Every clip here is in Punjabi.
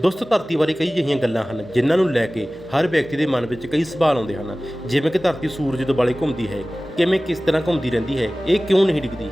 ਦੋਸਤੋ, ਧਰਤੀ ਬਾਰੇ ਕਈ ਅਜਿਹੀਆਂ ਗੱਲਾਂ ਹਨ, ਜਿਨ੍ਹਾਂ ਨੂੰ ਲੈ ਕੇ ਹਰ ਵਿਅਕਤੀ ਦੇ ਮਨ ਵਿੱਚ ਕਈ ਸਵਾਲ ਆਉਂਦੇ ਹਨ। ਜਿਵੇਂ ਕਿ ਧਰਤੀ ਸੂਰਜ ਦੇ ਦੁਆਲੇ ਘੁੰਮਦੀ ਹੈ, ਕਿਵੇਂ ਕਿਸ ਤਰ੍ਹਾਂ ਘੁੰਮਦੀ ਰਹਿੰਦੀ ਹੈ, ਇਹ ਕਿਉਂ ਨਹੀਂ ਡਿੱਗਦੀ?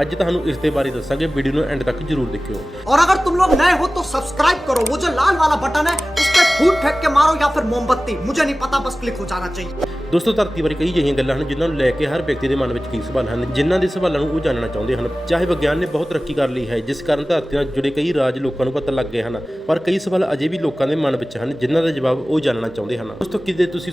ਅੱਜ ਤੁਹਾਨੂੰ ਇਸ ਦੇ ਬਾਰੇ ਦੱਸਾਂਗੇ ਵੀਡੀਓ ਨੂੰ ਐਂਡ ਤੱਕ ਜ਼ਰੂਰ ਦੇਖਿਓ और अगर तुम लोग नए हो तो सब्सक्राइब करो वो जो लाल वाला बटन है उस पर फूट फेंक के मारो या फिर मोमबत्ती मुझे नहीं पता बस क्लिक हो जाना चाहिए ਦੋਸਤੋ ਧਰਤੀ ਬਾਰੇ ਕਈ ਜਿਹੀਆਂ ਗੱਲਾਂ ਹਨ ਜਿਨ੍ਹਾਂ ਨੂੰ ਲੈ ਕੇ ਹਰ ਵਿਅਕਤੀ ਦੇ ਮਨ ਵਿੱਚ ਕਈ ਸਵਾਲ ਹਨ ਜਿਨ੍ਹਾਂ ਦੇ ਸਵਾਲਾਂ ਨੂੰ ਉਹ ਜਾਣਨਾ ਚਾਹੁੰਦੇ ਹਨ ਚਾਹੇ ਵਿਗਿਆਨ ਨੇ ਬਹੁਤ ਤਰੱਕੀ ਕਰ ਲਈ ਹੈ ਜਿਸ ਕਾਰਨ ਧਰਤੀ ਨਾਲ ਜੁੜੇ ਕਈ ਰਾਜ ਲੋਕਾਂ ਨੂੰ ਪਤਾ ਲੱਗ ਗਏ ਹਨ ਪਰ ਕਈ ਸਵਾਲ ਅਜੇ ਵੀ ਲੋਕਾਂ ਦੇ ਮਨ ਵਿੱਚ ਹਨ ਜਿਨ੍ਹਾਂ ਦਾ ਜਵਾਬ ਉਹ ਜਾਣਨਾ ਚਾਹੁੰਦੇ ਹਨ ਦੋਸਤੋ ਕਿਤੇ ਤੁਸੀਂ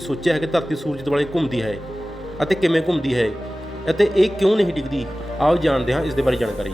ਸੋਚਿਆ ਹੈ ਕਿ ਧਰਤੀ ਸੂਰਜ ਦੁਆਲੇ ਘੁੰਮਦੀ ਹੈ ਅਤੇ ਕਿਵੇਂ ਘੁੰਮਦੀ ਹੈ ਅਤੇ ਇਹ ਕਿਉਂ ਨਹੀਂ ਡਿੱਗਦੀ ਆਓ ਜਾਣਦੇ ਹਾਂ ਇਸ ਦੇ ਬਾਰੇ ਜਾਣਕਾਰੀ।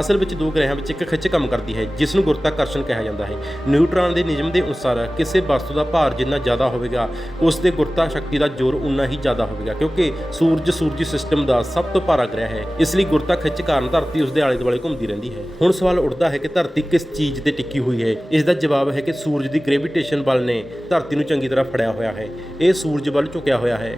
ਅਸਲ ਵਿੱਚ ਦੋ ਗ੍ਰਹਿਆਂ ਵਿੱਚ ਇੱਕ ਖਿੱਚ ਕੰਮ ਕਰਦੀ ਹੈ ਜਿਸ ਨੂੰ ਗੁਰਤਾਕਰਸ਼ਣ ਕਿਹਾ ਜਾਂਦਾ ਹੈ। ਨਿਊਟ੍ਰੋਨ ਦੇ ਨਿਯਮ ਦੇ ਅਨੁਸਾਰ ਕਿਸੇ ਵਸਤੂ ਦਾ ਭਾਰ ਜਿੰਨਾ ਜ਼ਿਆਦਾ ਹੋਵੇਗਾ, ਉਸ ਦੇ ਗੁਰਤਾ ਸ਼ਕਤੀ ਦਾ ਜ਼ੋਰ ਉਨਾ ਹੀ ਜ਼ਿਆਦਾ ਹੋਵੇਗਾ, ਕਿਉਂਕਿ ਸੂਰਜ ਸੂਰਜੀ ਸਿਸਟਮ ਦਾ ਸਭ ਤੋਂ ਭਾਰਾ ਗ੍ਰਹਿ ਹੈ, ਇਸ ਲਈ ਗੁਰਤਾ ਖਿੱਚ ਕਾਰਨ ਧਰਤੀ ਉਸ ਦੇ ਆਲੇ ਦੁਆਲੇ ਘੁੰਮਦੀ ਰਹਿੰਦੀ ਹੈ। ਹੁਣ ਸਵਾਲ ਉੱਠਦਾ ਹੈ ਕਿ ਧਰਤੀ ਕਿਸ ਚੀਜ਼ ਤੇ ਟਿੱਕੀ ਹੋਈ ਹੈ? ਇਸ ਦਾ ਜਵਾਬ ਹੈ ਕਿ ਸੂਰਜ ਦੀ ਗ੍ਰੈਵਿਟੇਸ਼ਨ ਬਲ ਨੇ ਧਰਤੀ ਨੂੰ ਚੰਗੀ ਤਰ੍ਹਾਂ ਫੜਿਆ ਹੋਇਆ ਹੈ। ਇਹ ਸੂਰਜ ਵੱਲ ਝੁਕਿਆ ਹੋਇਆ ਹੈ,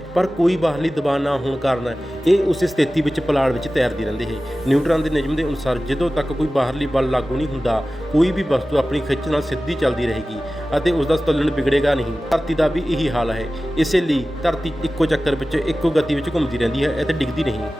ਪਰ ਕੋਈ ਬਾਹਰਲੀ ਦਬਾਅ ਨਾ ਹੋਣ ਕਾਰਨ ਇਹ ਉਸੇ ਸਥਿਤੀ ਵਿੱਚ ਪਲਾੜ ਵਿੱਚ ਤੈਰਦੀ ਰਹਿੰਦੀ ਹੈ। ਨਿਊਟਨ ਦੇ ਨਿਯਮ ਦੇ ਅਨੁਸਾਰ ਜਦੋਂ ਤੱਕ ਕੋਈ ਬਾਹਰਲੀ ਬਲ ਲਾਗੂ ਨਹੀਂ ਹੁੰਦਾ, ਕੋਈ ਵੀ ਵਸਤੂ ਆਪਣੀ ਖਿੱਚ ਨਾਲ ਸਿੱਧੀ ਚੱਲਦੀ ਰਹੇਗੀ ਅਤੇ ਉਸ ਦਾ ਸੰਤੁਲਨ ਵਿਗੜੇਗਾ ਨਹੀਂ। ਧਰਤੀ ਦਾ ਵੀ ਇਹੀ ਹਾਲ ਹੈ। ਇਸੇ ਲਈ ਧਰਤੀ ਇੱਕੋ ਚੱਕਰ ਵਿੱਚ, ਇੱਕੋ ਗਤੀ ਵਿੱਚ ਘੁੰਮਦੀ ਰਹਿੰਦੀ ਹੈ ਅਤੇ ਡਿੱਗਦੀ ਨਹੀਂ।